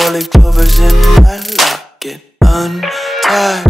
four-leaf clovers in my locket. Untied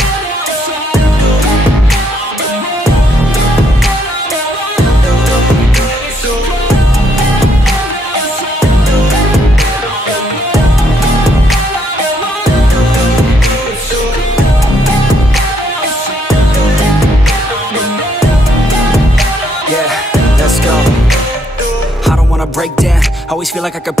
feel like I could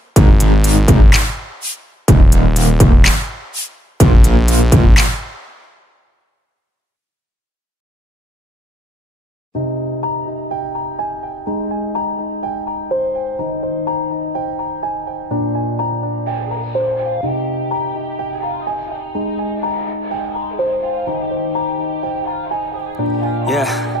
Yeah.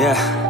Yeah.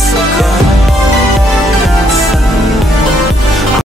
so good